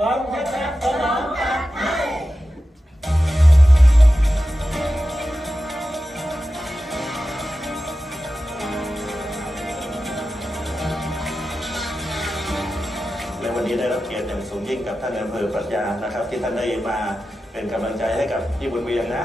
ฟังชัดๆสนองจัดให้ในวันนี้ได้รับเกียรติอย่างสูงยิ่งกับท่านอำเภอปรัชญานะครับ ที่ท่านได้มาเป็นกำลังใจให้กับพี่บุญเวียงนะ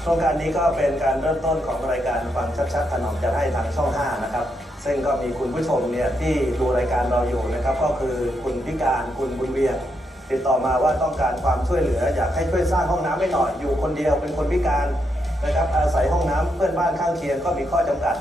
โครงการนี้ก็เป็นการเริ่มต้นของรายการฟังชัดๆถนอมจะให้ทางช่อง 5 นะครับ ซึ่งก็มีคุณผู้ชมเนี่ยที่ดูรายการเราอยู่นะครับ ก็คือคุณพิการคุณบุญเวียงติดต่อมาว่าต้องการความช่วยเหลือ อยากให้ช่วยสร้างห้องน้ำให้หน่อยอยู่คนเดียวเป็นคนพิการนะครับอาศัยห้องน้ำเพื่อนบ้านข้างเคียงก็มีข้อจำกัด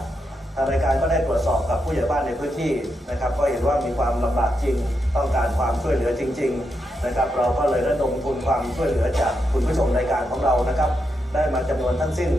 ทางรายการก็ได้ตรวจสอบกับผู้ใหญ่บ้านในพื้นที่นะครับ ก็เห็นว่ามีความลำบากจริง ต้องการความช่วยเหลือจริง ๆ นะครับ เราก็เลยระดมทุนความช่วยเหลือจากคุณผู้ชมรายการของเรานะครับ ได้มาจำนวนทั้งสิ้น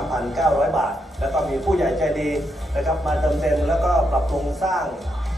33,900 บาท แล้วก็มีผู้ใหญ่ใจดีนะครับมาเติมเต็มแล้วก็ปรับปรุงสร้าง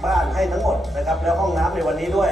บ้านให้ทั้งหมดนะครับแล้วห้องน้ำในวันนี้ด้วย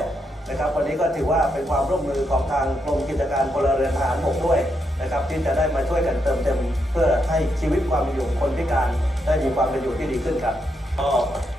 นะครับวันนี้ก็ถือว่าเป็นความร่วมมือของทางกรมกิจการพลเรือนทหารบกด้วยนะครับที่จะได้มาช่วยกันเติมเต็ม เพื่อให้ชีวิตความเป็นอยู่คนพิการได้มีความเป็นอยู่ที่ดีขึ้นครับก็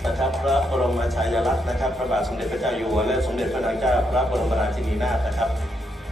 นะครับพระบรมฉายาลักษณ์นะครับพระบาทสมเด็จพระเจ้าอยู่หัวและสมเด็จพระนางเจ้าพระบรมราชินีนาถนะครับ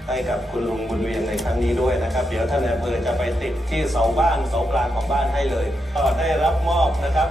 ให้กับคุณลุงบุญเวียงในครั้งนี้ด้วยนะครับ เดี๋ยวท่านนายอำเภอจะไปติดที่เสาบ้านเสากลางของบ้านให้เลยก็ได้รับมอบนะครับ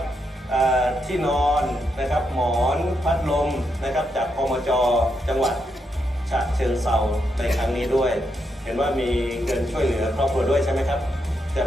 ที่นอนนะครับหมอนพัดลมนะครับจากพมจจังหวัดฉะเชิงเซาในครั้งนี้ด้วย เห็นว่ามีเงินช่วยเหลือครอบครัวด้วยใช่ไหมครับจะ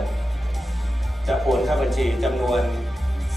จะโอนเข้าบัญชีจำนวน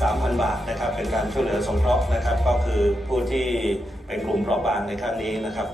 3,000 บาทนะครับเป็นการช่วยเหลือสงเคราะห์นะครับ ก็คือผู้ที่เป็นกลุ่มเปราะบางในครั้งนี้นะครับ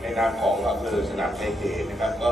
ในนามของอำเภอสนามชัยเขตนะครับ ก็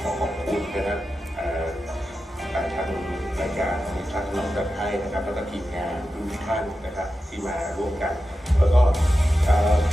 ขอขอบคุณนะครับทางรายการทางน้องจัดให้นะครับแล้วก็ทีมงานทุกท่านนะครับที่มาร่วมกัน แล้วก็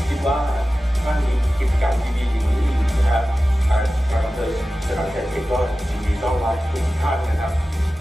คิดว่าถ้ามีกิจกรรมดีๆอย่างนี้นะครับทางอำเภอสนามชัยเขตก็ยินดีต้อนรับทุกท่านนะครับ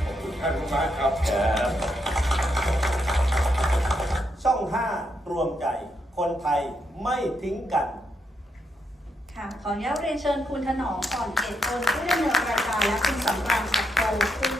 ขอบคุณท่านมากๆครับ ช่อง 5 รวมใจ คนไทยไม่ทิ้งกัน ค่ะ ขออนุญาตเรียนเชิญคุณถนอมก่อนเกตคนผู้ดำเนินรายการและคุณสำราญสักโตผู้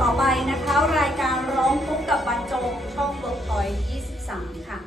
ต่อไปนะคะ รายการร้องทุกกับบรรจงช่องเบิร์กพอย23 ค่ะ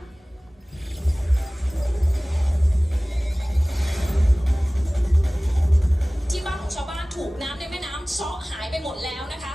ที่บ้านของชาวบ้านถูกน้ำในแม่น้ำเซาะหายไปหมดแล้วนะคะ